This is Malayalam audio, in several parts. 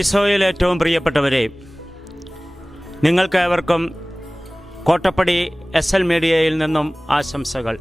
ഈശോയിൽ ഏറ്റവും പ്രിയപ്പെട്ടവരെ നിങ്ങൾക്കേവർക്കും കോട്ടപ്പടി എസ് എൽ മീഡിയയിൽ നിന്നും ആശംസകൾ.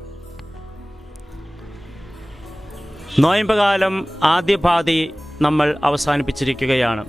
നോയമ്പുകാലം ആദ്യ പാതി നമ്മൾ അവസാനിപ്പിച്ചിരിക്കുകയാണ്.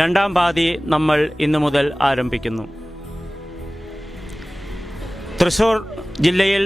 രണ്ടാം പാതി നമ്മൾ ഇന്നു മുതൽ ആരംഭിക്കുന്നു. തൃശൂർ ജില്ലയിൽ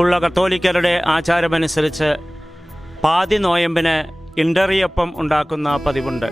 ഉള്ള കത്തോലിക്കരുടെ ആചാരമനുസരിച്ച് പാതി നോയമ്പിന് ഇണ്ടറിയപ്പം ഉണ്ടാക്കുന്ന പതിവുണ്ട്.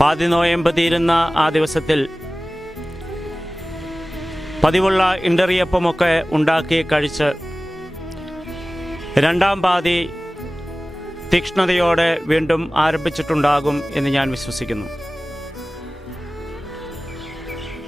പാതി നോയമ്പ് തീരുന്ന ആ ദിവസത്തിൽ പതിവുള്ള ഇണ്ടറിയപ്പമൊക്കെ ഉണ്ടാക്കി കഴിച്ച് രണ്ടാം പാതി തീക്ഷ്ണതയോടെ വീണ്ടും ആരംഭിച്ചിട്ടുണ്ടാകും എന്ന് ഞാൻ വിശ്വസിക്കുന്നു.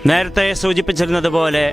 നേരത്തെ സൂചിപ്പിച്ചിരുന്നതുപോലെ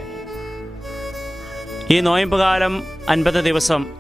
ഈ നോയമ്പുകാലം അൻപത് ദിവസം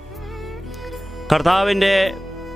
കർത്താവിന്റെ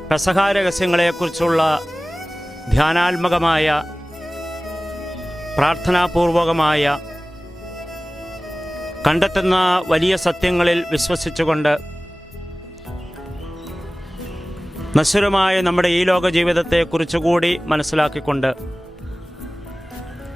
പെസഹാ രഹസ്യങ്ങളെക്കുറിച്ചുള്ള ധ്യാനാത്മകമായ പ്രാർത്ഥനാപൂർവകമായ കണ്ടെത്തുന്ന വലിയ സത്യങ്ങളിൽ വിശ്വസിച്ചുകൊണ്ട് നശ്വരമായ നമ്മുടെ ഈ ലോക ജീവിതത്തെക്കുറിച്ചുകൂടി മനസ്സിലാക്കിക്കൊണ്ട്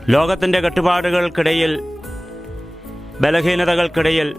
ലോകത്തിന്റെ കെട്ടുപാടുകൾക്കിടയിൽ ബലഹീനതകൾക്കിടയിൽ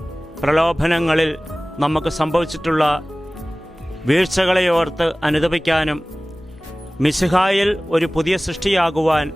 പ്രലോഭനങ്ങളിൽ നമുക്ക് സംഭവിച്ചിട്ടുള്ള വീഴ്ചകളെ ഓർത്ത് അനുദപിക്കാനും മിസിഹായിൽ ഒരു പുതിയ സൃഷ്ടിയാകുവാൻ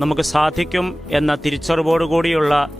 നമുക്ക് സാധിക്കും എന്ന തിരിച്ചറിവോടുകൂടിയുള്ള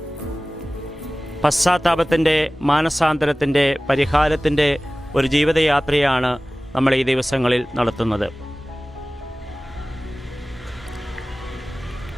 പശ്ചാത്താപത്തിന്റെ മാനസാന്തരത്തിന്റെ പരിഹാരത്തിന്റെ ഒരു ജീവിതയാത്രയാണ് നമ്മൾ ഈ ദിവസങ്ങളിൽ നടത്തുന്നത്.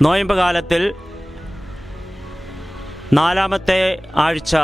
നോയമ്പ് കാലത്തിൽ നാലാമത്തെ ആഴ്ച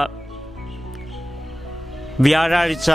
വ്യാഴാഴ്ച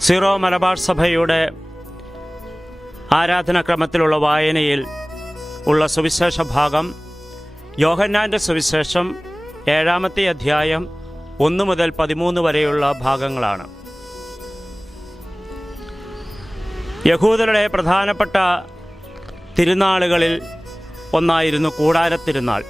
സീറോ മലബാർ സഭയുടെ ആരാധനാക്രമത്തിലുള്ള വായനയിൽ ഉള്ള സുവിശേഷ ഭാഗം യോഹന്നാന്റെ സുവിശേഷം ഏഴാമത്തെ അധ്യായം ഒന്ന് മുതൽ പതിമൂന്ന് വരെയുള്ള ഭാഗങ്ങളാണ്. യഹൂദരുടെ പ്രധാനപ്പെട്ട തിരുനാളുകളിൽ ഒന്നായിരുന്നു കൂടാരത്തിരുന്നാൾ.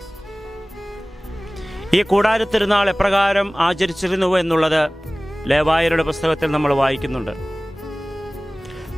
ഈ കൂടാരത്തിരുന്നാൾ എപ്രകാരം ആചരിച്ചിരുന്നു എന്നുള്ളത് ലേവായരുടെ പുസ്തകത്തിൽ നമ്മൾ വായിക്കുന്നുണ്ട്.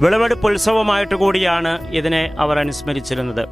വിളവെടുപ്പ് ഉത്സവമായിട്ട് കൂടിയാണ് ഇതിനെ അവർ അനുസ്മരിച്ചിരുന്നത്.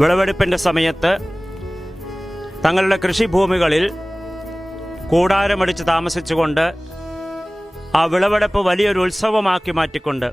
വിളവെടുപ്പിന്റെ സമയത്ത് തങ്ങളുടെ കൃഷിഭൂമികളിൽ കൂടാരമടിച്ച് താമസിച്ചുകൊണ്ട് ആ വിളവെടുപ്പ് വലിയൊരു ഉത്സവമാക്കി മാറ്റിക്കൊണ്ട്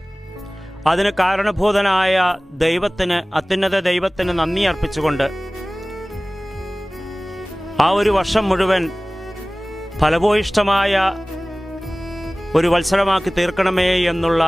അതിന് കാരണഭൂതനായ ദൈവത്തിന് അത്യുന്നത ദൈവത്തിന് നന്ദി അർപ്പിച്ചുകൊണ്ട് ആ ഒരു വർഷം മുഴുവൻ ഫലഭൂയിഷ്ടമായ ഒരു വത്സരമാക്കി തീർക്കണമേ എന്നുള്ള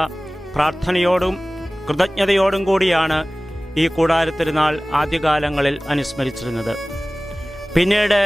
പ്രാർത്ഥനയോടും കൃതജ്ഞതയോടും കൂടിയാണ് ഈ കൂടാരത്തിരുന്നാൾ ആദ്യകാലങ്ങളിൽ അനുസ്മരിച്ചിരുന്നത്. പിന്നീട്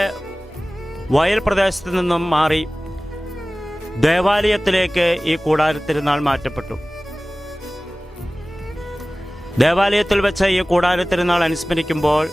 വയൽ പ്രദേശത്ത് നിന്നും മാറി ദേവാലയത്തിലേക്ക് ഈ കൂടാരത്തിരുന്നാൾ മാറ്റപ്പെട്ടു. ദേവാലയത്തിൽ വെച്ച് ഈ കൂടാരത്തിരുന്നാൾ അനുസ്മരിക്കുമ്പോൾ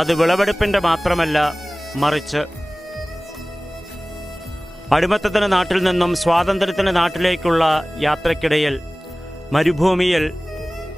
അത് വിളവെടുപ്പിന്റെ മാത്രമല്ല മറിച്ച് അടിമത്തത്തിന്റെ നാട്ടിൽ നിന്നും സ്വാതന്ത്ര്യത്തിന്റെ നാട്ടിലേക്കുള്ള യാത്രക്കിടയിൽ മരുഭൂമിയിൽ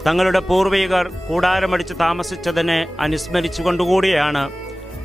തങ്ങളുടെ പൂർവികർ കൂടാരമടിച്ച് താമസിച്ചതിനെ അനുസ്മരിച്ചുകൊണ്ടുകൂടിയാണ്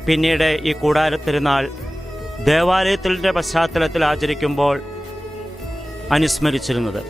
പിന്നീട് ഈ കൂടാരത്തിരുന്നാൾ ദേവാലയത്തിന്റെ പശ്ചാത്തലത്തിൽ ആചരിക്കുമ്പോൾ അനുസ്മരിച്ചിരുന്നത്.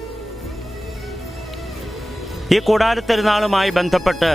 ഈ കൂടാരത്തിരുന്നാളുമായി ബന്ധപ്പെട്ട്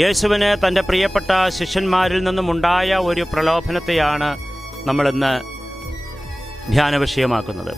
യേശുവിന് തന്റെ പ്രിയപ്പെട്ട ശിഷ്യന്മാരിൽ നിന്നുമുണ്ടായ ഒരു പ്രലോഭനത്തെയാണ് നമ്മളിന്ന് ധ്യാന വിഷയമാക്കുന്നത്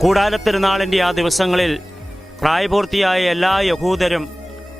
കൂടാരത്തിരുന്നാളിന്റെ ആ ദിവസങ്ങളിൽ പ്രായപൂർത്തിയായ എല്ലാ യഹൂദരും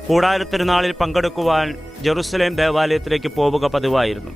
കൂടാരത്തിരുന്നാളിൽ പങ്കെടുക്കുവാൻ ജെറുസലേം ദേവാലയത്തിലേക്ക് പോവുക പതിവായിരുന്നു.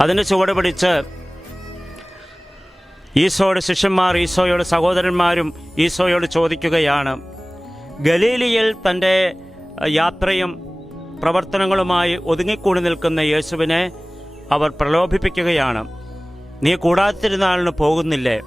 അതിന്റെ ചുവട് പിടിച്ച് ഈശോയുടെ ശിഷ്യന്മാർ ഈശോയുടെ സഹോദരന്മാരും ഈശോയോട് ചോദിക്കുകയാണ് ഗലീലിയിൽ തന്റെ യാത്രയും പ്രവർത്തനങ്ങളുമായി ഒതുങ്ങിക്കൂടി നിൽക്കുന്ന യേശുവിനെ അവർ പ്രലോഭിപ്പിക്കുകയാണ്. നീ കൂടാരത്തിരുന്നാളിന് പോകുന്നില്ലേ?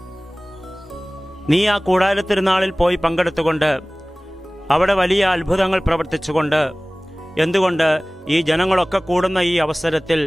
നീ ആ കൂടാരത്തിരുന്നാളിൽ പോയി പങ്കെടുത്തുകൊണ്ട് അവിടെ വലിയ അത്ഭുതങ്ങൾ പ്രവർത്തിച്ചുകൊണ്ട് എന്തുകൊണ്ട് ഈ ജനങ്ങളൊക്കെ കൂടുന്ന ഈ അവസരത്തിൽ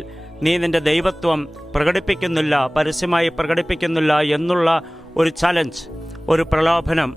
നീ നിന്റെ ദൈവത്വം പ്രകടിപ്പിക്കുന്നില്ല പരസ്യമായി പ്രകടിപ്പിക്കുന്നില്ല എന്നുള്ള ഒരു ചലഞ്ച് ഒരു പ്രലോഭനം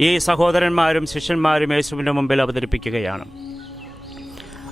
ഈ സഹോദരന്മാരും ശിഷ്യന്മാരും യേശുവിന്റെ മുമ്പിൽ അവതരിപ്പിക്കുകയാണ്.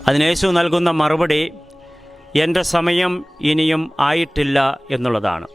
അതിന് യേശു നൽകുന്ന മറുപടി എന്റെ സമയം ഇനിയും ആയിട്ടില്ല എന്നുള്ളതാണ്.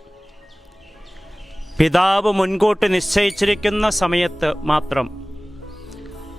പിതാവ് മുൻകൂട്ടി നിശ്ചയിച്ചിരിക്കുന്ന സമയത്ത് മാത്രം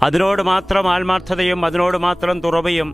അതിനോട് മാത്രം ആത്മാർത്ഥതയും അതിനോട് മാത്രം തുറവയും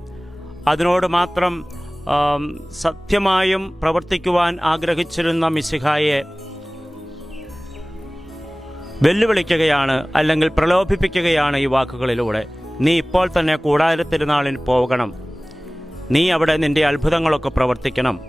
അതിനോട് മാത്രം സത്യമായും പ്രവർത്തിക്കുവാൻ ആഗ്രഹിച്ചിരുന്ന മിസിഹായെ വെല്ലുവിളിക്കുകയാണ് അല്ലെങ്കിൽ പ്രലോഭിപ്പിക്കുകയാണ് ഈ വാക്കുകളിലൂടെ. നീ ഇപ്പോൾ തന്നെ കൂടാര തിരുനാളിന് പോകണം. നീ അവിടെ നിന്റെ അത്ഭുതങ്ങളൊക്കെ പ്രവർത്തിക്കണം.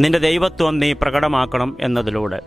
നിന്റെ ദൈവത്വം നീ പ്രകടമാക്കണം എന്നതിലൂടെ.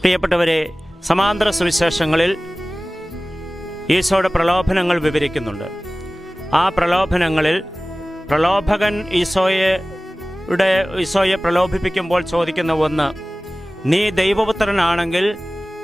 പ്രിയപ്പെട്ടവരെ സമാന്തര സുവിശേഷങ്ങളിൽ ഈശോയുടെ പ്രലോഭനങ്ങൾ വിവരിക്കുന്നുണ്ട്. ആ പ്രലോഭനങ്ങളിൽ പ്രലോഭകൻ ഈശോയുടെ ഈശോയെ പ്രലോഭിപ്പിക്കുമ്പോൾ ചോദിക്കുന്ന ഒന്ന് നീ ദൈവപുത്രനാണെങ്കിൽ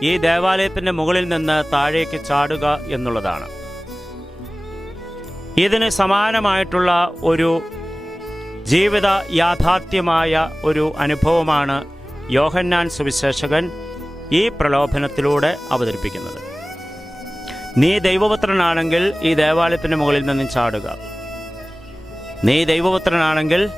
ഈ ദേവാലയത്തിന്റെ മുകളിൽ നിന്ന് താഴേക്ക് ചാടുക എന്നുള്ളതാണ്. ഇതിന് സമാനമായിട്ടുള്ള ഒരു ജീവിത യാഥാർത്ഥ്യമായ ഒരു അനുഭവമാണ് യോഹന്നാൻ സുവിശേഷകൻ ഈ പ്രലോഭനത്തിലൂടെ അവതരിപ്പിക്കുന്നത്. നീ ദൈവപുത്രനാണെങ്കിൽ ഈ ദേവാലയത്തിന് മുകളിൽ നിന്നും ചാടുക. നീ ദൈവപുത്രനാണെങ്കിൽ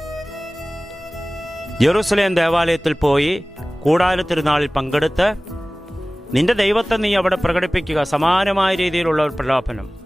ജെറുസലേം ദേവാലയത്തിൽ പോയി കൂടാരത്തിരുന്നാളിൽ പങ്കെടുത്ത് നിന്റെ ദൈവത്തെ നീ അവിടെ പ്രകടിപ്പിക്കുക. സമാനമായ രീതിയിലുള്ള ഒരു പ്രലോഭനം.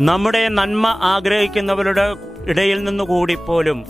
നമ്മുടെ നന്മ ആഗ്രഹിക്കുന്നവരുടെ ഇടയിൽ നിന്നുകൂടി പോലും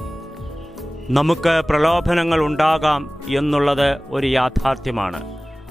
നമുക്ക് പ്രലോഭനങ്ങൾ ഉണ്ടാകാം എന്നുള്ളത് ഒരു യാഥാർത്ഥ്യമാണ്.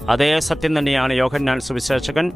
അതേ സത്യം തന്നെയാണ് യോഹന്നാൻ സുവിശേഷകൻ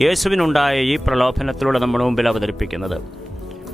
യേശുവിനുണ്ടായ ഈ പ്രലോഭനത്തിലൂടെ നമ്മുടെ മുമ്പിൽ അവതരിപ്പിക്കുന്നത്.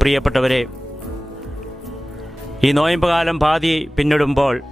പ്രിയപ്പെട്ടവരെ ഈ നോയമ്പ് കാലം പാതി പിന്നിടുമ്പോൾ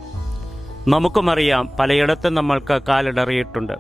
നമുക്കുമറിയാം പലയിടത്തും നമ്മൾക്ക് കാലിടറിയിട്ടുണ്ട്.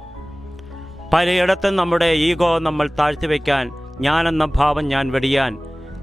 പലയിടത്തും നമ്മുടെ ഈഗോ നമ്മൾ താഴ്ത്തിവെക്കാൻ ഞാനെന്ന ഭാവം ഞാൻ വെടിയാൻ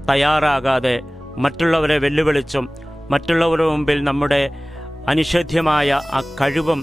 തയ്യാറാകാതെ മറ്റുള്ളവരെ വെല്ലുവിളിച്ചും മറ്റുള്ളവരുടെ മുമ്പിൽ നമ്മുടെ അനിഷേധ്യമായ ആ കഴിവും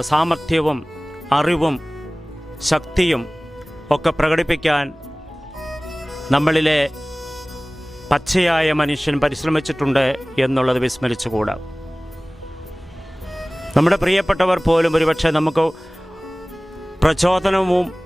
സാമർഥ്യവും അറിവും ശക്തിയും ഒക്കെ പ്രകടിപ്പിക്കാൻ നമ്മളിലെ പച്ചയായ മനുഷ്യൻ പരിശ്രമിച്ചിട്ടുണ്ട് എന്നുള്ളത് വിസ്മരിച്ചുകൂടാ. നമ്മുടെ പ്രിയപ്പെട്ടവർ പോലും ഒരുപക്ഷെ നമുക്ക് പ്രചോദനവും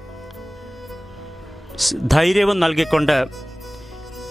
ധൈര്യവും നൽകിക്കൊണ്ട്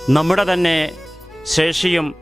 നമ്മുടെ തന്നെ ശേഷിയും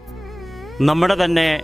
നമ്മുടെ തന്നെ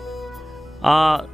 ആ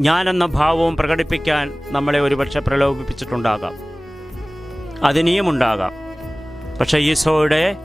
ഞാനെന്ന ഭാവവും പ്രകടിപ്പിക്കാൻ നമ്മളെ ഒരുപക്ഷെ പ്രലോഭിപ്പിച്ചിട്ടുണ്ടാകാം. അതിനിയും ഉണ്ടാകാം പക്ഷേ ഈശോയുടെ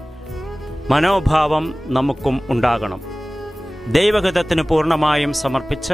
മനോഭാവം നമുക്കും ഉണ്ടാകണം. ദൈവഹിതത്തിന് പൂർണമായും സമർപ്പിച്ച്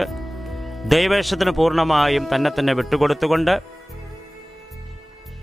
ദൈവേഷത്തിന് പൂർണമായും തന്നെ തന്നെ വിട്ടുകൊടുത്തുകൊണ്ട്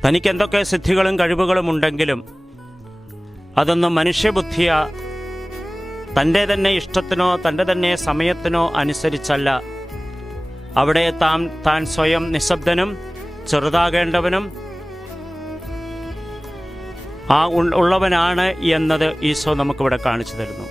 തനിക്ക് എന്തൊക്കെ സിദ്ധികളും കഴിവുകളും ഉണ്ടെങ്കിലും അതൊന്നും മനുഷ്യബുദ്ധിയ തന്റെ തന്നെ ഇഷ്ടത്തിനോ തന്റെ തന്നെ സമയത്തിനോ അനുസരിച്ചല്ല. അവിടെ താൻ താൻ സ്വയം നിശബ്ദനും ചെറുതാകേണ്ടവനും ആ ഉള്ളവനാണ് എന്നത് ഈശോ നമുക്കിവിടെ കാണിച്ചു തരുന്നു.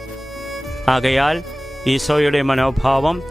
ആകയാൽ ഈശോയുടെ മനോഭാവം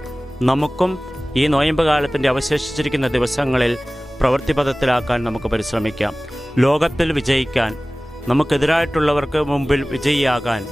നമുക്കും ഈ നോയമ്പ് കാലത്തിന്റെ അവശേഷിച്ചിരിക്കുന്ന ദിവസങ്ങളിൽ പ്രവൃത്തിപഥത്തിലാക്കാൻ നമുക്ക് പരിശ്രമിക്കാം. ലോകത്തിൽ വിജയിക്കാൻ നമുക്കെതിരായിട്ടുള്ളവർക്ക് മുമ്പിൽ വിജയിയാകാൻ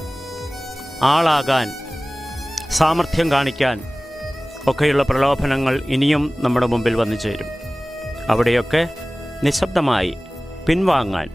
ആളാകാൻ സാമർഥ്യം കാണിക്കാൻ ഒക്കെയുള്ള പ്രലോഭനങ്ങൾ ഇനിയും നമ്മുടെ മുമ്പിൽ വന്നു ചേരും. അവിടെയൊക്കെ നിശബ്ദമായി പിൻവാങ്ങാൻ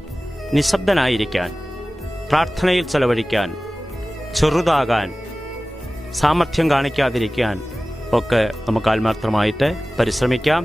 നിശബ്ദനായിരിക്കാൻ പ്രാർത്ഥനയിൽ ചെലവഴിക്കാൻ ചെറുതാകാൻ സാമർഥ്യം കാണിക്കാതിരിക്കാൻ ഒക്കെ നമുക്ക് ആത്മാർത്ഥമായിട്ട് പരിശ്രമിക്കാം.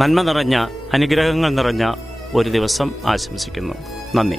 നന്മ നിറഞ്ഞ അനുഗ്രഹങ്ങൾ നിറഞ്ഞ ഒരു ദിവസം ആശംസിക്കുന്നു. നന്ദി.